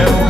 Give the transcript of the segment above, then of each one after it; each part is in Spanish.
Yeah.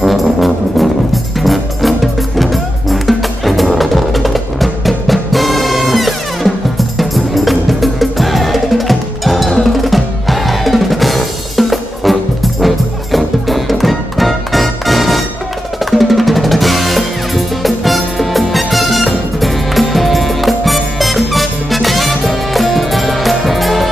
Mm-hmm.